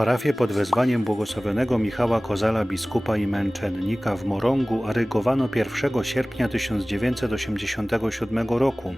Parafię pod wezwaniem błogosławionego Michała Kozala, biskupa i męczennika w Morągu arygowano 1 sierpnia 1987 roku.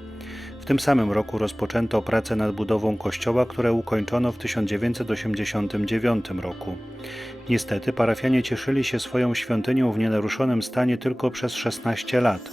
W tym samym roku rozpoczęto pracę nad budową kościoła, które ukończono w 1989 roku. Niestety parafianie cieszyli się swoją świątynią w nienaruszonym stanie tylko przez 16 lat.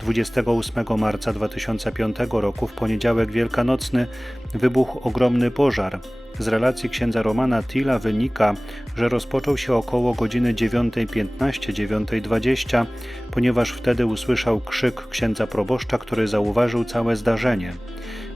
28 marca 2005 roku, w poniedziałek wielkanocny, wybuchł ogromny pożar. Z relacji księdza Romana Tilla wynika, że rozpoczął się około godziny 9.15-9.20, ponieważ wtedy usłyszał krzyk księdza proboszcza, który zauważył całe zdarzenie.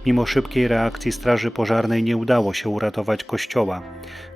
Mimo szybkiej reakcji straży pożarnej nie udało się uratować kościoła.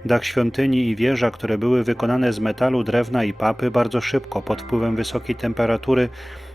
Dach świątyni i wieża, które były wykonane z metalu, drewna i papy, bardzo szybko pod wpływem wysokiej temperatury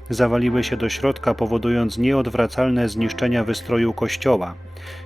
zawaliły się do środka, powodując nieodwracalne zniszczenia wystroju kościoła.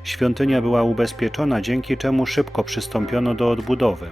Świątynia była ubezpieczona, dzięki czemu szybko przystąpiono do odbudowy.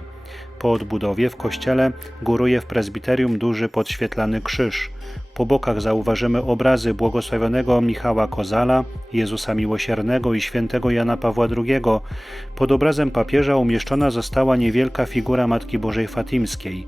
Po odbudowie w kościele góruje w prezbiterium duży podświetlany krzyż. Po bokach zauważymy obrazy błogosławionego Michała Kozala, Jezusa Miłosiernego i świętego Jana Pawła II. Pod obrazem papieża umieszczona została niewielka figura Matki Bożej Fatimskiej.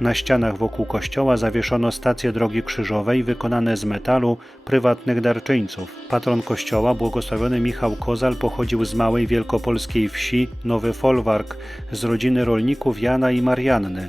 Na ścianach wokół kościoła zawieszono stacje drogi krzyżowej wykonane z metalu prywatnych darczyńców. Patron kościoła, błogosławiony Michał Kozal, pochodził z małej wielkopolskiej wsi Nowy Folwark z rodziny rolników Jana i Marianny.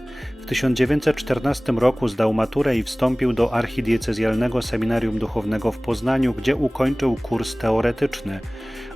W 1914 roku zdał maturę i wstąpił do archidiecezjalnego seminarium duchownego w Poznaniu, gdzie ukończył kurs teoretyczny.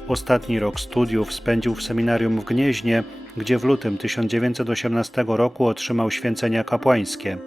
Ostatni rok studiów spędził w seminarium w Gnieźnie, gdzie w lutym 1918 roku otrzymał święcenia kapłańskie.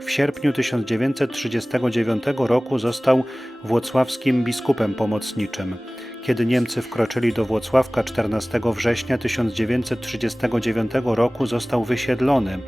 W sierpniu 1939 roku został włocławskim biskupem pomocniczym. Kiedy Niemcy wkroczyli do Włocławka 14 września 1939 roku został wysiedlony.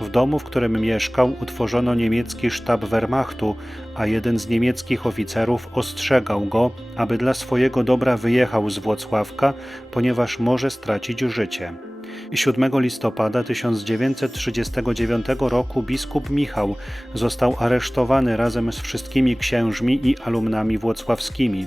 W domu, w którym mieszkał, utworzono niemiecki sztab Wehrmachtu, a jeden z niemieckich oficerów ostrzegał go, aby dla swojego dobra wyjechał z Włocławka, ponieważ może stracić życie. 7 listopada 1939 roku biskup Michał został aresztowany razem z wszystkimi księżmi i alumnami włocławskimi.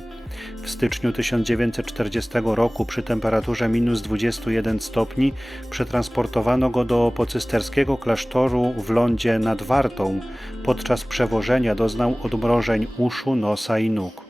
W styczniu 1940 roku przy temperaturze minus 21 stopni przetransportowano go do pocysterskiego klasztoru w lądzie nad Wartą. Podczas przewożenia doznał odmrożeń uszu, nosa i nóg.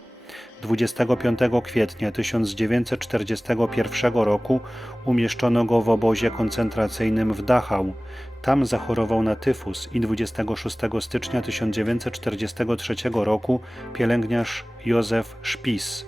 25 kwietnia 1941 roku umieszczono go w obozie koncentracyjnym w Dachau. Tam zachorował na tyfus i 26 stycznia 1943 roku pielęgniarz Józef Spis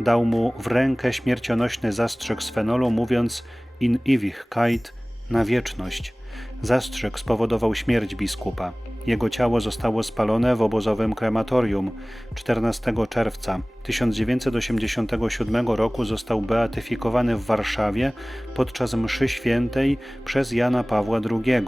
dał mu w rękę śmiercionośny zastrzyk z fenolu, mówiąc in Ewigkeit na wieczność. Zastrzyk spowodował śmierć biskupa. Jego ciało zostało spalone w obozowym krematorium. 14 czerwca 1987 roku został beatyfikowany w Warszawie podczas mszy świętej przez Jana Pawła II.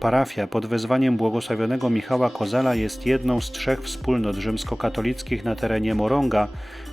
Parafia pod wezwaniem błogosławionego Michała Kozala jest jedną z trzech wspólnot rzymskokatolickich na terenie Morąga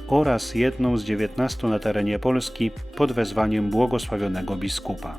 oraz jedną z dziewiętnastu na terenie Polski pod wezwaniem błogosławionego biskupa.